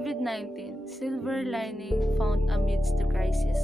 COVID 19 Silver Lining Found Amidst the Crisis.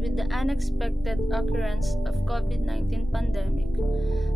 With the unexpected occurrence of COVID-19 pandemic,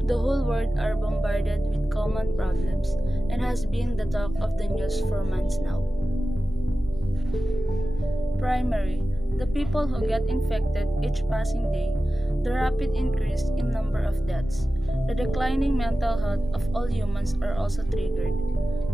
the whole world are bombarded with common problems and has been the talk of the news for months now. Primary, the people who get infected each passing day, the rapid increase in number of deaths, the declining mental health of all humans are also triggered.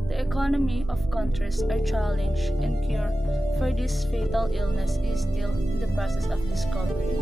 The economy of countries are challenged and cure for this fatal illness is still in the process of discovery.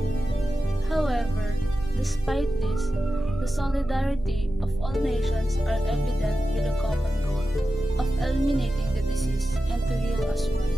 However, despite this, the solidarity of all nations are evident with the common goal of eliminating the disease and to heal as one.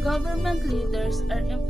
Government leaders are implementing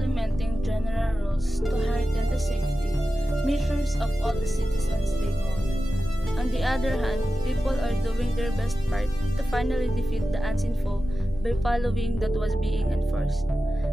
measures of all the citizens stakeholders. On the other hand, people are doing their best part to finally defeat the unseen foe by following that was being enforced.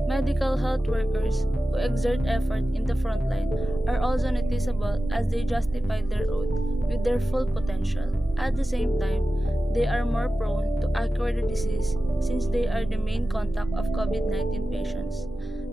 Medical health workers who exert effort in the front line are also noticeable as they justify their oath with their full potential. At the same time, they are more prone to acquire the disease since they are the main contact of COVID-19 patients.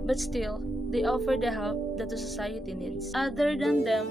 But still, they offer the help that the society needs. Other than them,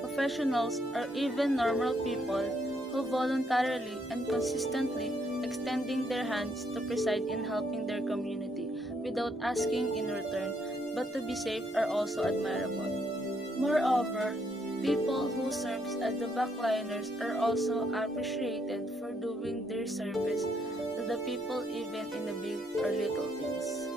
professionals, or even normal people who voluntarily and consistently extending their hands to preside in helping their community without asking in return, but to be safe are also admirable. Moreover, people who serve as the backliners are also appreciated for doing their service to the people even in the big or little things.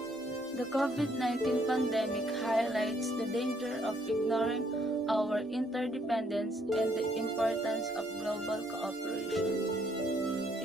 The COVID-19 pandemic highlights the danger of ignoring our interdependence and the importance of global cooperation.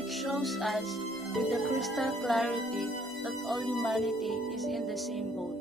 It shows us with the crystal clarity that all humanity is in the same boat.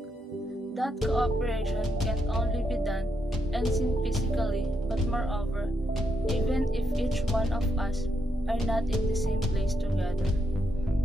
That cooperation can only be done and seen physically, but moreover, even if each one of us are not in the same place together.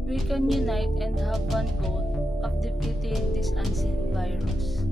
We can unite and have one goal defeating this unseen virus.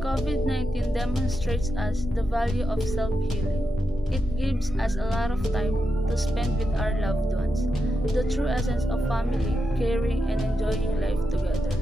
COVID 19 demonstrates us the value of self healing. It gives us a lot of time to spend with our loved ones, the true essence of family, caring, and enjoying life together.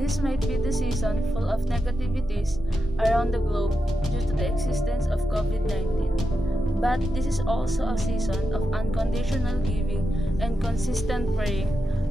This might be the season full of negativities around the globe due to the existence of COVID 19. But this is also a season of unconditional giving and consistent praying.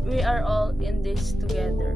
We are all in this together.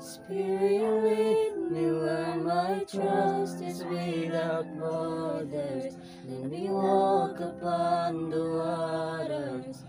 Spirit lead me where my trust is without borders. Let me walk upon the waters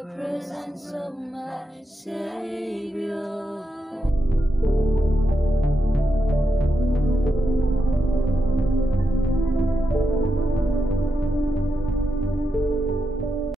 the presence of my Savior.